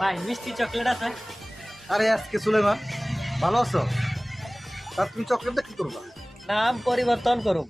ভাই মিষ্টি চকলেট আছে। আরে আজকে সুলেমান ভালো আছো? তা তুমি চকলেটটা কি করবা? নাম পরিবর্তন করুন।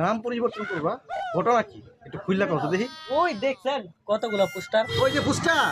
নাম পরিবর্তন করবা? ঘটনা কি? একটু খুললা করো তো দেখি? ওই দেখছেন কতগুলো পোস্টার? ওই যে পুস্টার!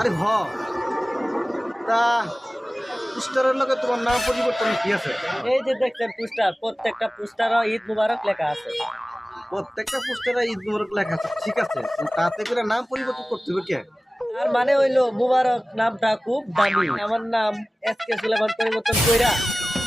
আরে ভ তা পুস্টারের লগে তোমার নাম পরিবর্তন কি আছে? এই যে দেখছেন পোস্টার প্রত্যেকটা পোস্টারও ঈদ মুবারক লেখা আছে। প্রত্যেকটা পোস্টারে ঈদ মুবারক লেখা আছে ঠিক আছে। তাতে করে নাম পরিবর্তন করতে হবে কে? আর মানে হইল মুবারক নামটা খুব দামি। আমার নাম এস কে সুলেমান পরিবর্তন কইরা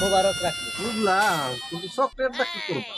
মুবারক রাখি বুঝলাম কিন্তু চকলেটটা কি করবা?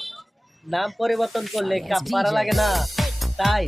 নাম পরিবর্তন করলে কাপ মারা লাগে না? তাই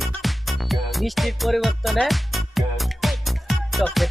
মিষ্টির পরিবর্তনে চকলেট